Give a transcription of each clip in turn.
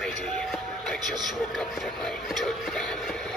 matey. I just woke up from my toot.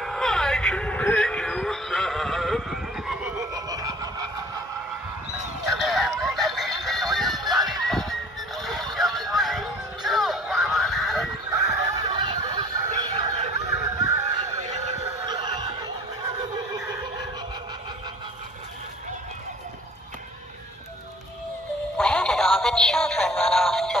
the children run off to.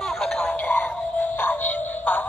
We were going to have such fun